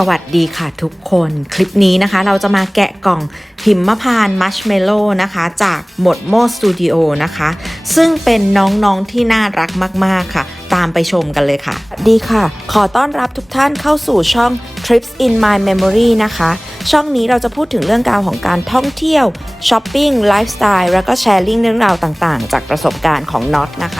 สวัสดีค่ะทุกคนคลิปนี้นะคะ เราจะมาแกะกล่องหิมพานมัชเมลโล่นะคะ จากหมดโมสตูดิโอนะคะ ซึ่งเป็นน้องๆที่น่ารักมากๆค่ะ ตามไปชมกันเลยค่ะ ดีค่ะ ขอต้อนรับทุกท่านเข้าสู่ช่อง Trips in My Memory นะคะ ช่องนี้เราจะพูดถึงเรื่องราวของการท่องเที่ยวช้อปปิ้งไลฟ์สไตล์แล้วก็แชร์ลิงเรื่องราวต่างๆ จากประสบการณ์ของน็อตนะค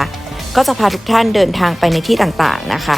ะ ก็จะพาทุกท่านเดินทางไปในที่ต่างๆนะคะ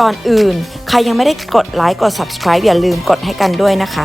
ก่อนอื่น ใครยังไม่ได้กดไลค์กด subscribe อย่าลืมกดให้กันด้วยนะคะ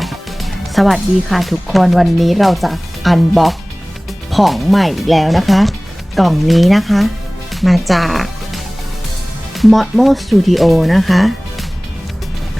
สวัสดีค่ะทุกคนวันนี้เราจะอันบ็อกของใหม่แล้วนะคะ กล่องนี้นะคะ มาจาก Modmo Studio นะคะ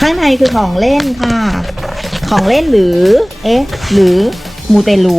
ข้างในคือของเล่นค่ะ ของเล่นหรือ เอ๊ะ หรือมูเตลู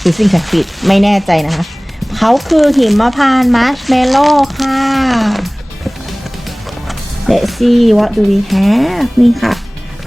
หรือสิ่งศักดิ์สิทธิ์ไม่แน่ใจนะคะ เขาคือหิมพานต์มัชเมลโล่ค่ะ see what do we have นี่ค่ะ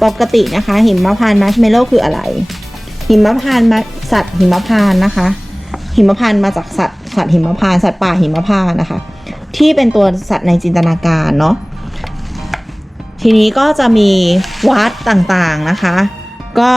ปกตินะคะ หิมพานต์มัชเมลโล่คืออะไร หิมพานต์มาสัตว์หิมพานต์นะคะ หิมพานต์มาจากสัตว์สัตว์หิมพานต์สัตว์ป่าหิมพานต์นะคะ ที่เป็นตัวสัตว์ในจินตนาการเนาะทีนี้ก็จะมีวัดต่างๆนะคะ ก็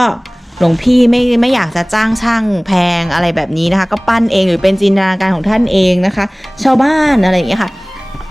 หลวงพี่ไม่ไม่อยากจะจ้างช่างแพงอะไรแบบนี้นะคะ ก็ปั้นเองหรือเป็นจินตนาการของท่านเองนะคะ ชาวบ้านอะไรอย่างเงี้ยค่ะ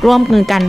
ร่วมมือกัน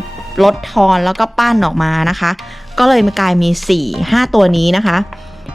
ลดทอนแล้วก็ปั้นออกมานะคะ ก็เลยมากลายมี 4 5 ตัวนี้นะคะ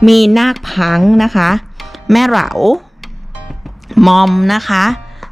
มีนาคพังนะคะ แม่เหลามอมนะคะ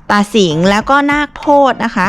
ตาสิงแล้วก็นาคโพดนะคะ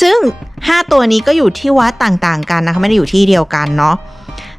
ซึ่ง 5 ตัวนี้ก็อยู่ที่วัดต่างๆกันนะคะ ไม่ได้อยู่ที่เดียวกันเนาะ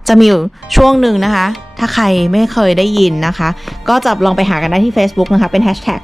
จะมีอยู่ช่วงหนึ่งนะคะ ถ้าใครไม่เคยได้ยินนะคะ ก็จะลองไปหากันได้ที่ Facebook นะคะ เป็นแฮชแท็ก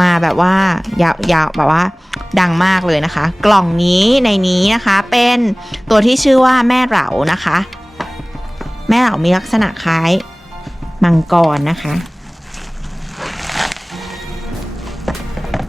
มาแบบว่ายาวๆแบบว่าดังมากเลยนะคะ กล่องนี้ในนี้นะคะเป็นตัวที่ชื่อว่าแม่เหลานะคะ แม่เหลามีลักษณะคล้ายมังกรนะคะ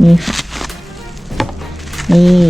นี่ค่ะนี่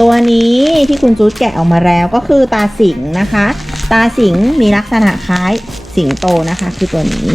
ตัวนี้ที่คุณจูดแกะออกมาแล้วก็คือตาสิงนะคะ ตาสิงมีลักษณะคล้ายสิงโตนะคะ คือตัวนี้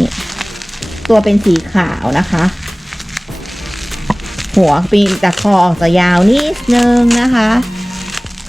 ตัวเป็นสีขาวนะคะ หัวปีแต่คอออกจะยาวนิดนึงนะคะ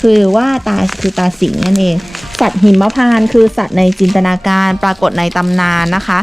คือว่าตาคือตาสิงนั่นเอง สัตว์หิมพานคือสัตว์ในจินตนาการปรากฏในตำนานนะคะ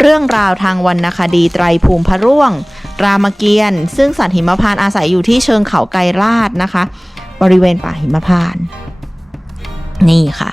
เรื่องราวทางวรรณคดีไตรภูมิพระร่วง รามเกียรติ์ซึ่งสัตว์หิมพานอาศัยอยู่ที่เชิงเขาไกรลาดนะคะ บริเวณป่าหิมพาน นี่ค่ะ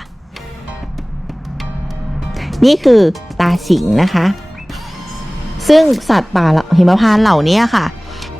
นี่คือตาสิงนะคะ ซึ่งสัตว์ป่าหิมพานเหล่านี้ค่ะ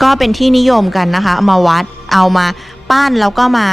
ก็เป็นที่นิยมกันนะคะ มาวัดเอามาปั้นแล้วก็มา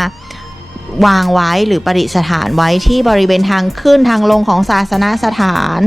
วางไว้หรือประดิษฐานไว้ที่บริเวณทางขึ้นทางลงของศาสนสถาน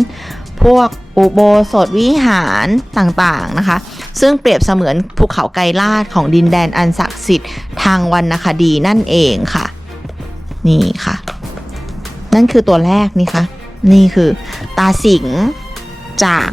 พวกอุโบสถวิหารต่างๆนะคะ ซึ่งเปรียบเสมือนภูเขาไกรลาดของดินแดนอันศักดิ์สิทธิ์ทางวรรณคดีนั่นเองค่ะ นี่ค่ะ นั่นคือตัวแรกนี่คะนี่คือตาสิงจาก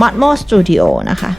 m o d m o Studio นะคะ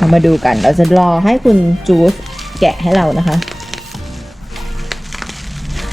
เรามาดูกัน เราจะรอให้คุณจูสแกะให้เรานะคะ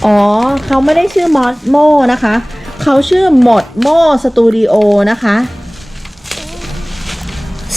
อ๋อ เขาไม่ได้ชื่อมอสโมนะคะ เขาชื่อหมดโมสตูดิโอนะคะ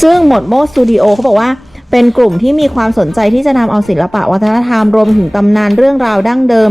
ซึ่งหมดโมสตูดิโอเขาบอกว่าเป็นกลุ่มที่มีความสนใจที่จะนำเอาศิลปะวัฒนธรรมรวมถึงตำนานเรื่องราวดั้งเดิม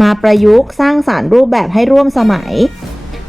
มาประยุกต์สร้างสารรค์รูปแบบให้ร่วมสมัย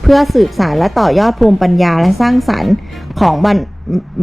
เพื่อสืบสารและต่อยอดภูมิปัญญาและสร้างสรรค์ของบรร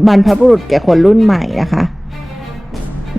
บรพบุรุษแก่คนรุ่นใหม่นะคะ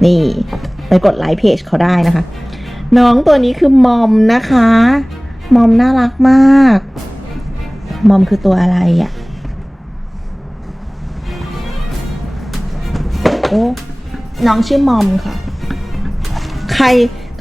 นี่ไปกดไลค์เพจเขาได้นะคะ น้องตัวนี้คือมอมนะคะ มอมน่ารักมาก มอมคือตัวอะไรอะ่ะโอ้น้องชื่อมอมค่ะ ใคร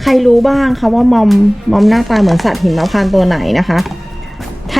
ใครรู้บ้างคะว่ามอมมอมหน้าตาเหมือนสัตว์หิมพานต์ตัวไหนนะคะ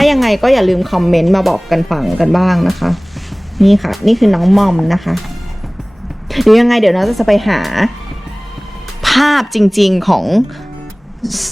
ถ้ายังไงก็อย่าลืมคอมเมนต์มาบอกกันฟังกันบ้างนะคะ นี่ค่ะ นี่คือน้องมอมนะคะหรือยังไงเดี๋ยวเราจะไปหา ภาพจริง ๆของ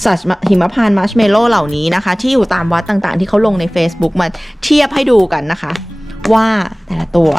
สัตว์หิมพานต์มัชเมลโล่เหล่านี้นะคะ ที่อยู่ตามวัดต่างๆ ที่เขาลงใน Facebook มาเทียบให้ดูกันนะคะ ว่าแต่ละตัว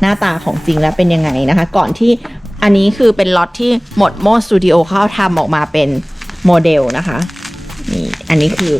หน้าตาของจริงแล้วเป็นยังไงนะคะ ก่อนที่อันนี้คือเป็นล็อตที่หมดโมสตูดิโอเขาทำออกมาเป็นโมเดลนะคะนี่อันนี้คือ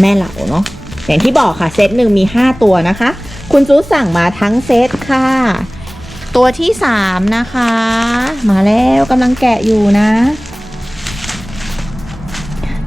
แม่เหลาเนาะอย่างที่บอกค่ะเซตหนึ่งมี 5 ตัวนะคะ คุณจูสั่งมาทั้งเซตค่ะ ตัวที่ 3 นะคะ มาแล้วกำลังแกะอยู่นะ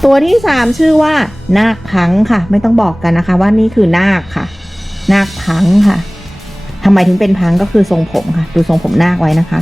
ตัวที่สามชื่อว่า นาคพังค่ะ ไม่ต้องบอกกันนะคะ ว่านี่คือนาคค่ะ นาคพังค่ะทำไมถึงเป็นพังก็คือทรงผมค่ะ ดูทรงผมนาคไว้นะคะ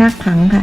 นาคพังค่ะ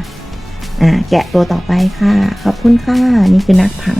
อ่าแกะตัวต่อไปค่ะ ขอบคุณค่ะ นี่คือนาคพัง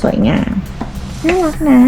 สวยงาม น่ารักนะ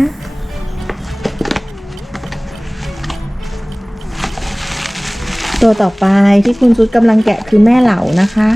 ตัวต่อไปที่คุณชุดกำลังแกะคือแม่เหล่านะคะ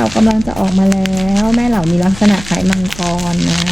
เหล่ากำลังจะออกมาแล้ว แม่เหล่ามีลักษณะคล้ายมังกรนะ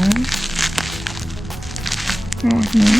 น่ารักนะ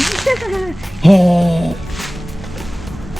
เฮ้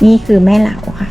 นี่คือแม่เหล่าค่ะ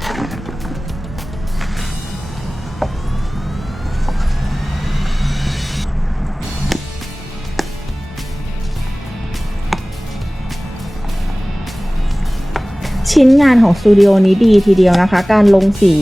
ชิ้นงานของสตูดิโอนี้ดีทีเดียวนะคะ การลงสี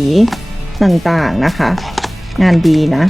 ต่างๆนะคะ งานดีนะ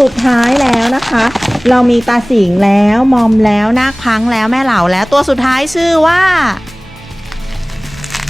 สุดท้ายแล้วนะคะ เรามีตาสิงแล้วมอมแล้วนาคพังแล้วแม่เหล่าแล้วตัวสุดท้ายชื่อว่า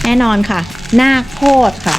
แน่นอนค่ะ นาคโพดค่ะ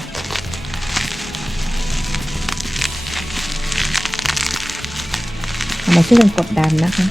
ทำไมชื่อเป็นกดดันนะคะ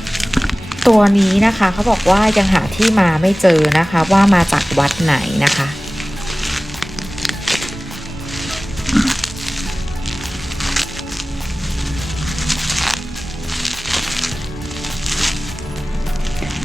ตัวนี้นะคะเขาบอกว่ายังหาที่มาไม่เจอนะคะว่ามาจากวัดไหนนะคะ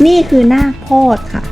นี่คือนาคโพดค่ะ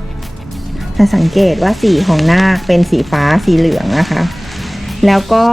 จะสังเกตว่าสีของนาคเป็นสีฟ้าสีเหลืองนะคะ แล้วก็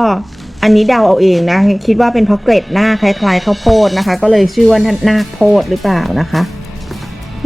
อันนี้เดาเอาเองนะ คิดว่าเป็นเพราะเกร็ดหน้าคล้ายๆข้าวโพดนะคะ ก็เลยชื่อว่านาคโพดหรือเปล่านะคะ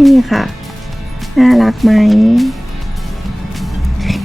นี่ค่ะ น่ารักไหม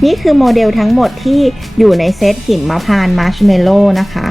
นี่คือโมเดลทั้งหมดที่อยู่ในเซตหิมพานมาร์ชเมลโล่นะคะ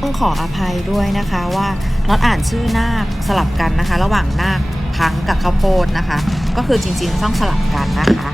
ต้องขออภัยด้วยนะคะว่าน็อตอ่านชื่อนาคสลับกันนะคะ ระหว่างนาค พังกับข้าวโพดนะคะ ก็คือจริงๆต้องสลับกันนะคะ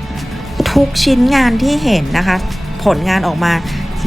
ทุกชิ้นงานที่เห็นนะคะ ผลงานออกมา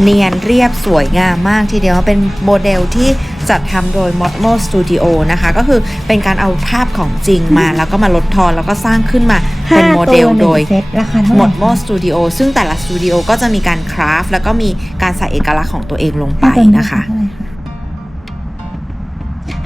เนียนเรียบสวยงามมากทีเดียวเป็นโมเดลที่จัดทำโดย Modmo Studio นะคะ ก็คือเป็นการเอาภาพของจริงมา แล้วก็มาลดทอน แล้วก็สร้างขึ้นมาเป็นโมเดลห้าตัวหนึ่งโดยเซตราคาเท่าไหหมร่ดโมสตูดิโอซึ่งแต่ละสตูดิโอก็จะมีการคราฟต์แล้วก็มีการใส่เอกลักษณ์ของตัวเองลงไปนะคะ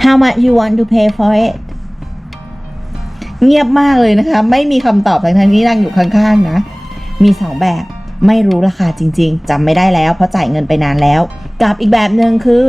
How much you want to pay for it เงียบมากเลยนะคะ ไม่มีคำตอบทั้งที่นั่งอยู่ข้างๆนะ มีสองแบบไม่รู้ราคาจริงๆจำไม่ได้แล้วเพราะจ่ายเงินไปนานแล้ว กับอีกแบบหนึ่งคือ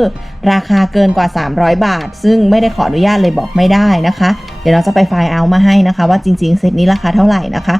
ราคาเกินกว่า 300 บาท ซึ่งไม่ได้ขออนุญาตเลยบอกไม่ได้นะคะ เดี๋ยวเราจะไปไฟล์เอามาให้นะคะ ว่าจริงๆเซตนี้ราคาเท่าไหร่นะคะ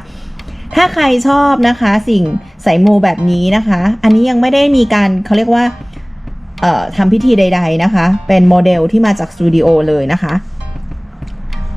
ถ้าใครชอบนะคะ สิ่งใส่มูแบบนี้นะคะ อันนี้ยังไม่ได้มีการเขาเรียกว่าเอ่อทำพิธีใด ๆนะคะ เป็นโมเดลที่มาจากสตูดิโอเลยนะคะ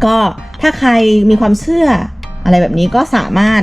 ก็ถ้าใครมีความเชื่ออะไรแบบนี้ก็สามารถ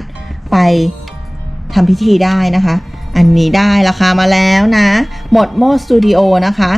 ไปทำพิธีได้นะคะ อันนี้ได้ราคามาแล้วนะ หมดโมสตูดิโอนะคะ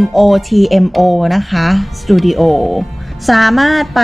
M O T M O นะคะสตูดิโอสามารถไป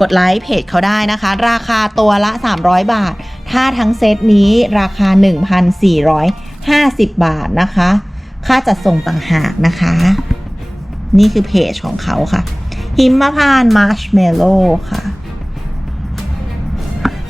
กดไลค์เพจเขาได้นะคะ ราคาตัวละ 300 บาท ถ้าทั้งเซตนี้ราคา 1,450 บาทนะคะ ค่าจัดส่งต่างหากนะคะ นี่คือเพจของเขาค่ะ หิมพานต์มาร์ชเมลโล่ค่ะ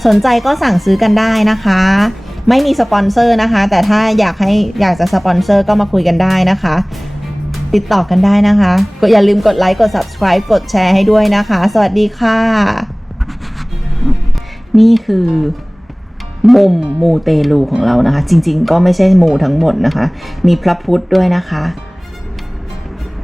สนใจก็สั่งซื้อกันได้นะคะ ไม่มีสปอนเซอร์นะคะ แต่ถ้าอยากให้อยากจะสปอนเซอร์ก็มาคุยกันได้นะคะ ติดต่อกันได้นะคะก็อย่าลืมกดไลค์กด subscribe กดแชร์ให้ด้วยนะคะ สวัสดีค่ะ นี่คือมุมมูเตลูของเรานะคะ จริง ๆ ก็ไม่ใช่มูทั้งหมดนะคะ มีพระพุทธด้วยนะคะ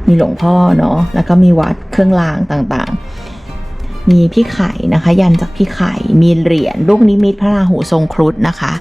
มีหลวงพ่อเนาะแล้วก็มีวัดเครื่องรางต่างๆ มีพี่ไข่นะคะ ยันจากพี่ไข่มีเหรียญลูกนิมิตพระราหูทรงครุฑนะคะ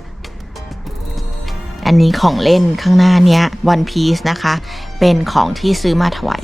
อันนี้ของเล่นข้างหน้าเนี้ยวันพีซนะคะ เป็นของที่ซื้อมาถวาย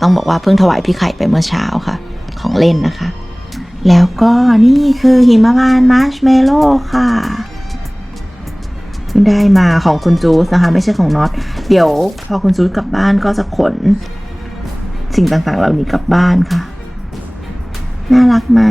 ต้องบอกว่าเพิ่งถวายพี่ไข่ไปเมื่อเช้าค่ะ ของเล่นนะคะ แล้วก็นี่คือหิมพานต์มาร์ชเมลโล่ค่ะ ได้มาของคุณจูสนะคะ ไม่ใช่ของน็อตเดี๋ยวพอคุณจูสกลับบ้านก็จะขน สิ่งต่างๆ เหล่านี้กลับบ้านค่ะ น่ารักไหม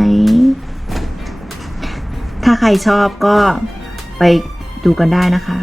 ถ้าใครชอบก็ไปดูกันได้นะคะ